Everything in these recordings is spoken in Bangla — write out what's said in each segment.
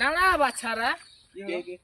দাঁড়া কে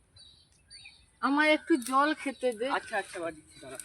আমায় একটু জল খেতে দে। আচ্ছা আচ্ছা বাড়ি দাঁড়া।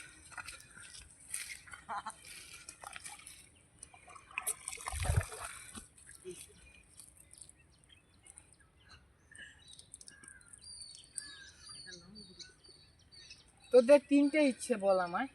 তোদের তিনটে ইচ্ছে বল আমায়।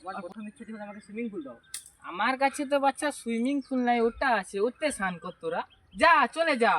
আমার প্রথম ইচ্ছে ছিল আমাকে সুইমিং পুল দাও। আমার কাছে তো বাচ্চা সুইমিং পুল নাই ওটা আছে ওতে স্নান কর তোরা। যা চলে যা।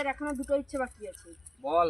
আমাদের এখনও দুটো ইচ্ছে বাকি আছে। বল।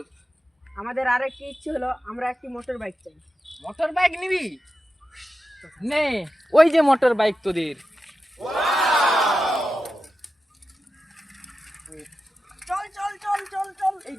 আমাদের আর একটি ইচ্ছে হলো আমরা একটি মোটর বাইক চাই। মোটর বাইক নিবি? নে ওই যে মোটর বাইক তোদের। চল চল চল চল চল। এই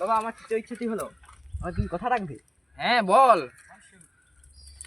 বাবা আমার তৃতীয় ইচ্ছেটি হলো। আমার তুমি কথা রাখবে? হ্যাঁ বল।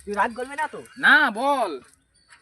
তুই রাগ করবে না তো? না বল।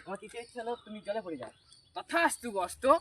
আমার তৃতীয় হলো তুমি জলে পড়ে যাও। তথাস্তু আসতু বস তো